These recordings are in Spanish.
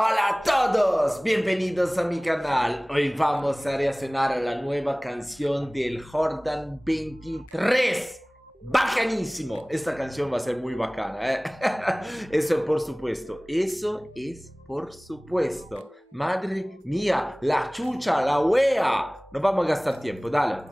Hola a todos, bienvenidos a mi canal. Hoy vamos a reaccionar a la nueva canción del Jordan 23. Bacanísimo. Esta canción va a ser muy bacana, ¿eh? Eso por supuesto. Eso es por supuesto. Madre mía, la chucha, la wea. No vamos a gastar tiempo, dale.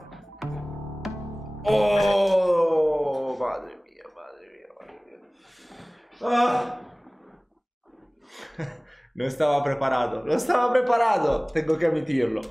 Oh, madre mía, madre mía, madre mía. Ah. No estaba preparado, no estaba preparado, tengo que admitirlo.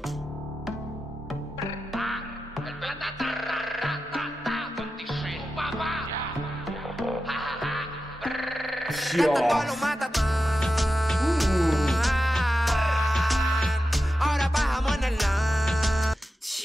Dios.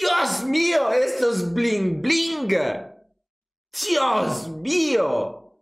Dios mío, esto es bling bling. Dios mío.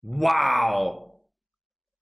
Wow.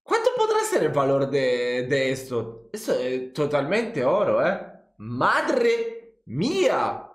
Quanto potrà essere il valore di questo? Questo è totalmente oro, eh? Madre mia!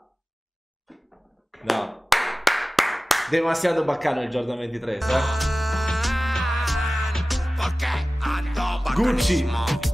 No. Demasiado baccano il Jordan 23, eh? Gucci! Uh.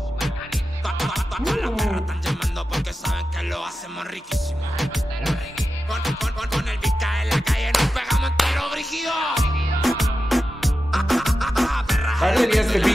Guarda di SB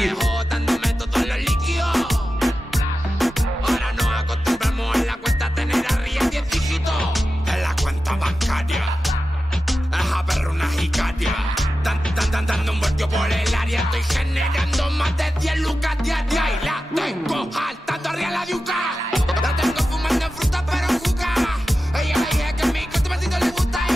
dando un voltio por el área. Estoy generando más de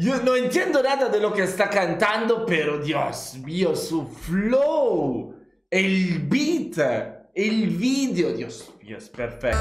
Yo no entiendo nada de lo que está cantando, pero Dios mío, su flow, el beat, el video, Dios mío, es perfecto.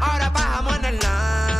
Ahora bajamos en el LAN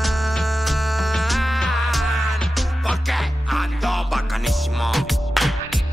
Porque ando bacanísimo.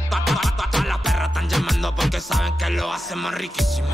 Todas las perras están llamando porque saben que lo hacemos riquísimo.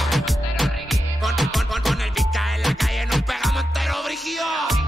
Con, con, con, el vista en la calle nos pegamos entero brígido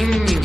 Mm.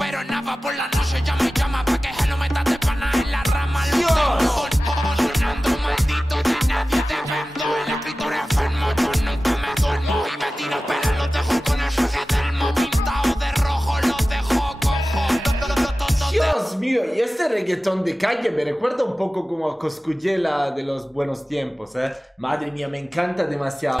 Mío, y este reggaetón de calle me recuerda un poco como a Coscuyela de los buenos tiempos, ¿eh? Madre mía, me encanta demasiado.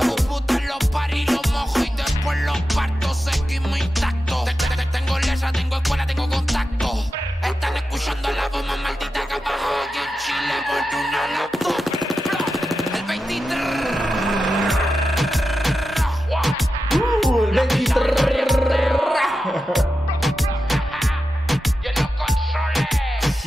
Están escuchando la bomba maldita que aquí en Chile por una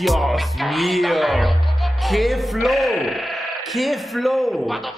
Dios mío, qué flow, qué flow. Ah.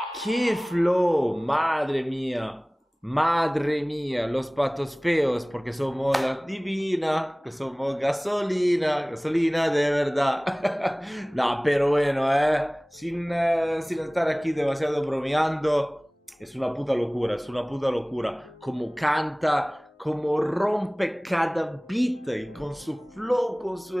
qué flow, madre mía. Madre mía, los patos feos, porque somos la divina, que somos gasolina, gasolina de verdad. no, pero bueno, eh, sin, eh, sin estar aquí demasiado bromeando, es una puta locura, es una puta locura. Como canta, como rompe cada beat y con su flow, con su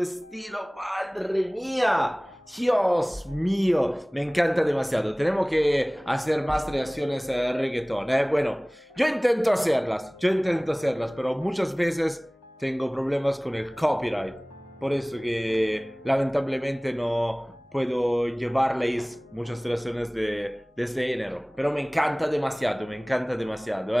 estilo, madre mía. Dios mío, me encanta demasiado. Tenemos que hacer más reacciones a reggaetón. ¿eh? Bueno, yo intento hacerlas, yo intento hacerlas, pero muchas veces tengo problemas con el copyright. Por eso que lamentablemente no puedo llevarles muchas reacciones de, desde enero. Pero me encanta demasiado, me encanta demasiado.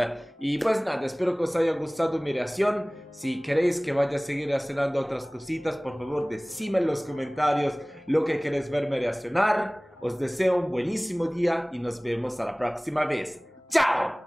¿eh? Y pues nada, espero que os haya gustado mi reacción. Si queréis que vaya a seguir reaccionando a otras cositas, por favor decime en los comentarios lo que queréis verme reaccionar. Os deseo un buenísimo día y nos vemos a la próxima vez. ¡Chao!